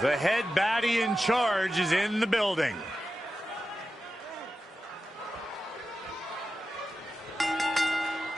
The head baddie in charge is in the building.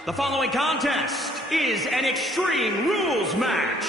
The following contest is an Extreme Rules match.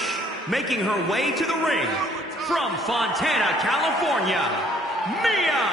Making her way to the ring from Fontana, California, Mia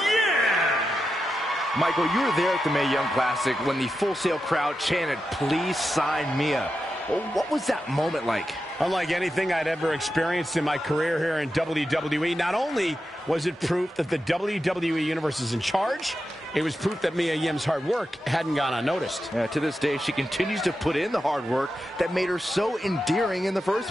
Yim. Michael, you were there at the Mae Young Classic when the Full Sail crowd chanted, please sign Mia. Well, what was that moment like? Unlike anything I'd ever experienced in my career here in WWE, not only was it proof that the WWE Universe is in charge, it was proof that Mia Yim's hard work hadn't gone unnoticed. Uh, to this day, she continues to put in the hard work that made her so endearing in the first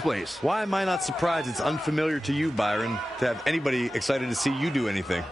place. Why am I not surprised it's unfamiliar to you, Byron, to have anybody excited to see you do anything?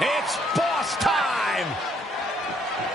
It's boss time!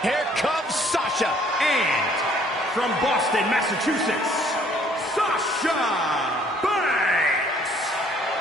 Here comes Sasha. And from Boston, Massachusetts, Sasha Banks.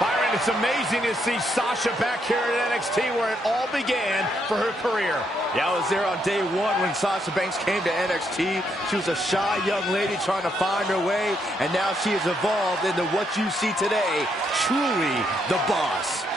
Byron, it's amazing to see Sasha back here at NXT where it all began for her career. Yeah, I was there on day one when Sasha Banks came to NXT. She was a shy young lady trying to find her way, and now she has evolved into what you see today, truly the boss.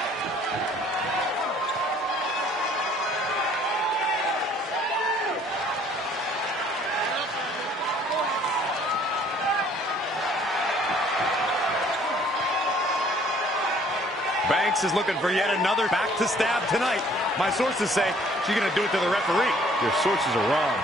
Banks is looking for yet another back to stab tonight. My sources say she's going to do it to the referee. Your sources are wrong.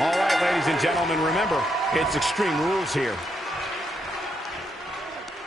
All right, ladies and gentlemen, remember, it's Extreme Rules here.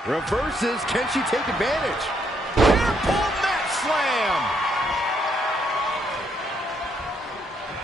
Reverses, can she take advantage?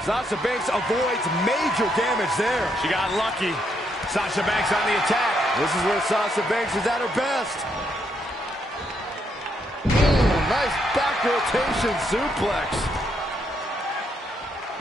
Sasha Banks avoids major damage there. She got lucky. Sasha Banks on the attack. This is where Sasha Banks is at her best. Ooh, nice back rotation suplex.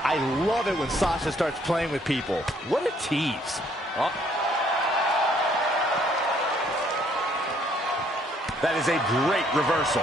I love it when Sasha starts playing with people. What a tease. Oh. That is a great reversal.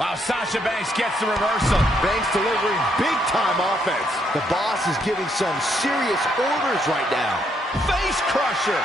Wow, Sasha Banks gets the reversal. Banks delivering big-time offense. The boss is giving some serious orders right now. Face crusher.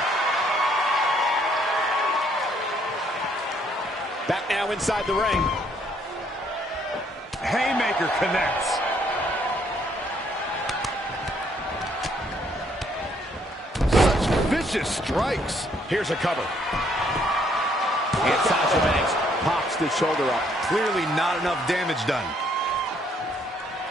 Back now inside the ring. Haymaker connects. Such vicious strikes. Here's a cover. And Sasha Banks pops the shoulder up. Clearly not enough damage done.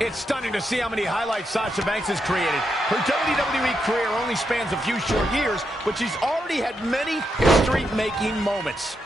It's stunning to see how many highlights Sasha Banks has created. Her WWE career only spans a few short years, but she's already had many history-making moments.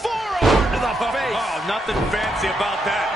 Forearm to the oh, face. Oh, nothing fancy about that.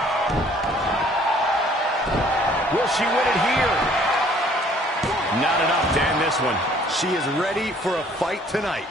Will she win it here? Not enough to end this one. She is ready for a fight tonight.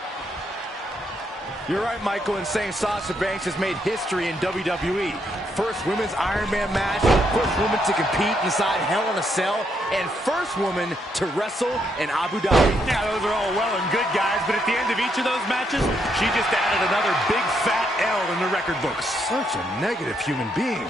You're right, Michael, in saying Sasha Banks has made history in WWE. First women's Iron Man match, first woman to compete inside Hell in a Cell, and first woman to wrestle in Abu Dhabi. Yeah, those are all well and good, guys, but at the end of each of those matches, she just added another big fat L in the record books. Such a negative human being.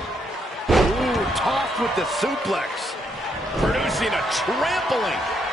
Ooh, tossed with the suplex. Producing a trampling.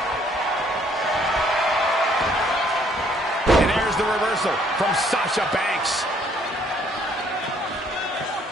The reversal from Sasha Banks.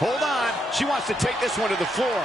Hold on. She wants to take this one to the floor.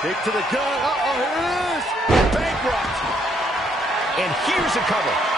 Kick to the gut. Uh-oh, here it is. Bankrupt. And here's a cover.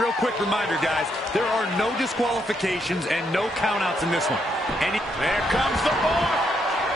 Real quick reminder, guys, there are no disqualifications and no countouts in this one. Any There comes the bar.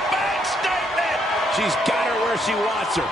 Bank statement. She's got her where she wants her.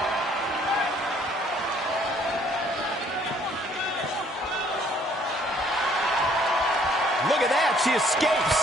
Look at that. she escapes.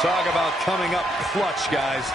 Talk about coming up clutch, guys.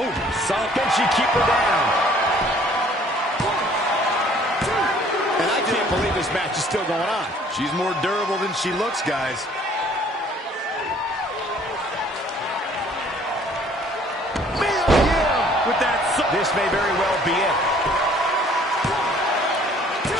Oh, Sasha, can she keep her down? And I can't believe this match is still going on. She's more durable than she looks, guys. With that, This may very well be it.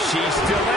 She's still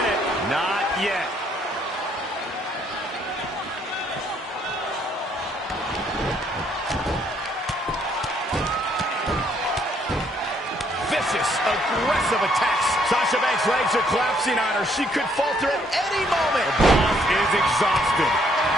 Vicious, aggressive attacks. Sasha Banks' legs are collapsing on her. She could falter at any moment. Boss is exhausted.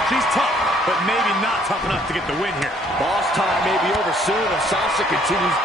She's tough, but maybe not tough enough to get the win here. Boss time may be over soon if Sasha continues.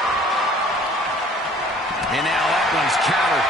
And now that one's countered.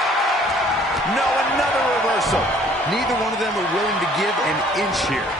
No, another reversal. Neither one of them are willing to give an inch here.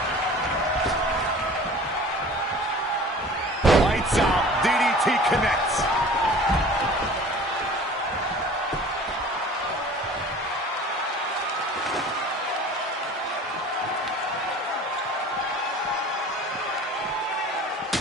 Lights out. DDT connects.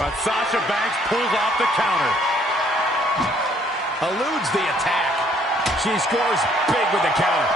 But Sasha Banks pulls off the counter. Eludes the attack. She scores big with the counter.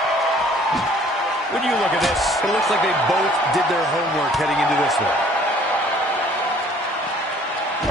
When you look at this, It looks like they both did their homework heading into this one.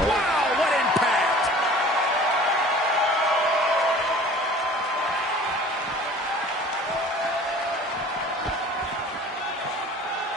wow, what impact!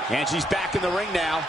And she's back in the ring now.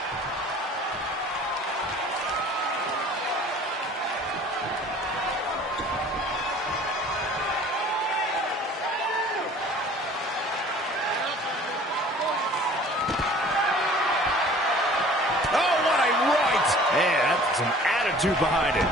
Oh, what a right! Man, that's some attitude behind it.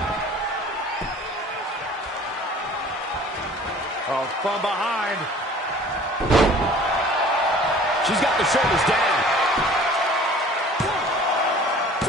Oh, from behind. She's got the shoulders down.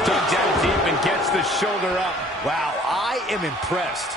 Dug down deep and gets the shoulder up. Wow, I am impressed.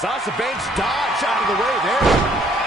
Sasha Banks dodge out of the way there.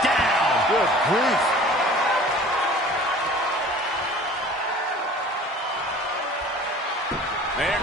Down. Good grief.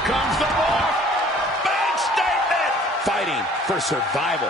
Comes the ball. Big statement. Fighting for survival.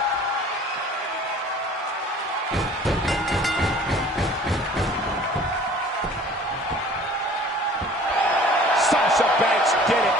Sasha Banks did it.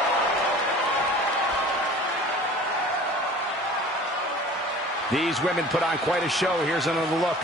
These women put on quite a show. Here's another look.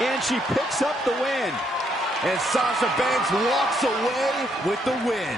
And she picks up the win. And Sasha Banks walks away with the win.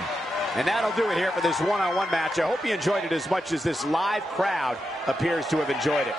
And that'll do it here for this one-on-one match. I hope you enjoyed it as much as this live crowd appears to have enjoyed it.